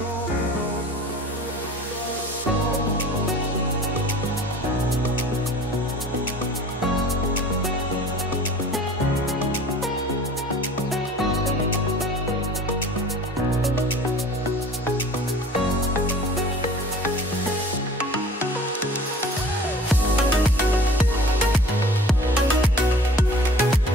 Oh.